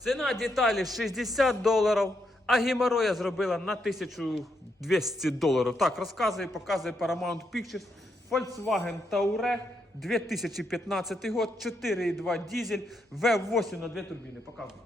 Ціна деталі 60 доларів, а геморроя зробила на 1200 доларів. Так, розказує, показує Paramount Pictures. Volkswagen Touareg 2015 год, 4,2 дизель, V8 на дві турбіни. Показую.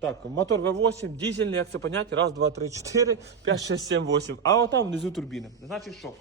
Так, мотор V8, дизельний, як це понять? Раз, два, три, чотири, п'ять, шесть, сім, восемь. А отам внизу турбіна. Значить що?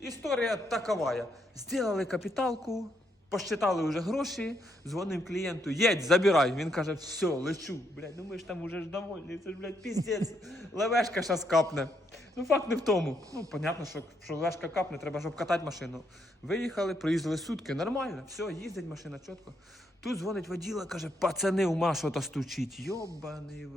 Історія такова. Сделали капіталку, посчитали вже гроші, дзвоним клієнту, єдь, забирай. Він каже, все, лечу. Блядь, ну ми ж там уже ж довольні, це ж, блядь, піздець. Левешка щас капне. Ну, факт не в тому. Ну, понятно, що, що левешка капне, треба ж обкатати машину. Виїхали, проїздили сутки, нормально, все, їздить машина чітко. Тут дзвонить воділа, каже, пацани, ума що-то стучить. Йобаний в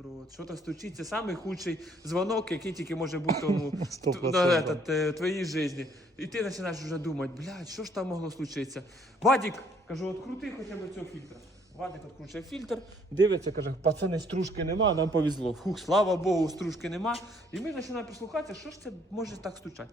рот, що-то стучить. Це самий худший дзвонок, який тільки може бути тому на, е, твоїй житті. І ти починаєш вже думати, блядь, що ж там могло случитися? Вадік, кажу, от крути хоча б цього фільтра. Вадик відкручує фільтр, дивиться, каже, пацани, стружки нема, нам повезло. Фух, слава Богу, стружки нема. І ми починаємо прислухатися, що ж це може так стучати.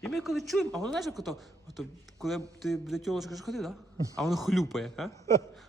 І ми коли чуємо, а воно знаєш, як ото, ото коли ти до тілочка кажеш, ходи, да? а воно хлюпає. А?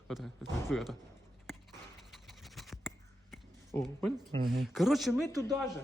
Ото, ото, ото. О? Коротше, ми туди же.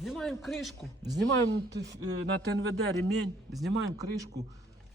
Знімаємо кришку, знімаємо е, на ТНВД ремінь, знімаємо кришку.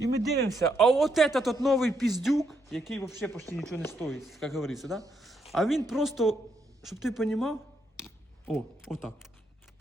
І ми дивимося, а от этот от новий піздюк, який взагалі почти нічого не стоїть, як говориться, да? а він просто, щоб ти розумів, о, отак.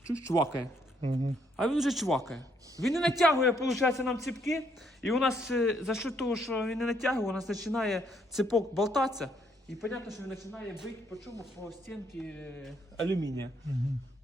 Чуєш, чвакає. Угу. А він вже чвакає. Він не натягує, виходить, нам ципки. І у нас е, за що того, що він не натягує, у нас починає ципок болтатися. І зрозуміло, що він починає бити по чому по стінці е, алюмінія.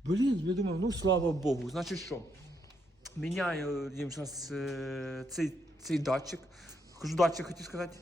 Блін, я думаю, ну слава Богу. Значить що? Міняю їм зараз е, цей, цей датчик. Кажу, датчик хотів сказати.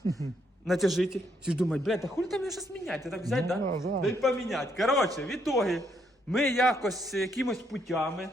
Натяжитель. Ті ж думають, блядь, та хулі там його зараз міняти? Так взяти, Ну, да? да, да. Й поміняти. Коротше, в ітогі ми якось якимось путями,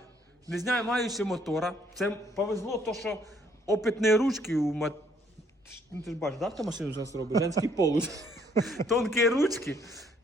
не знаю, маючи мотора. Це повезло то, що опитні ручки у мат... Ну, ти ж бачиш, да, хто машину зараз робить? Женський полус. Тонкі ручки.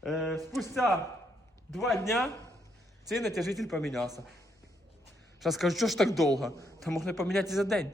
Е, спустя два дня цей натяжитель помінявся. Зараз скажу, що ж так довго? Та можна поміняти за день.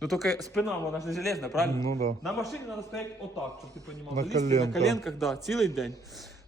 Ну тільки спина, вона ж не железна, правильно? Ну да. На машині треба стояти отак, щоб ти розумів. На Лізти на коленках. коленках, да, цілий день.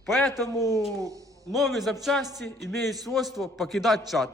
Поэтому нові запчасті мають свойство покидати чат.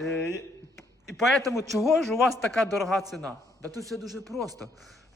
Е, І поэтому чого ж у вас така дорога ціна? Да тут все дуже просто.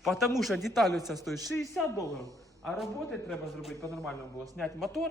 Потому що деталь ця стоїть 60 доларів, а роботи треба зробити по-нормальному було. Зняти мотор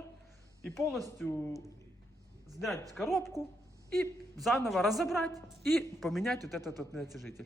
і повністю зняти коробку і заново розібрати і поміняти вот этот вот натяжитель.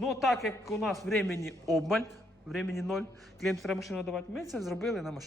Ну, так як у нас времени обмаль, времени ноль, клієнт треба машину давати, ми це зробили на машині.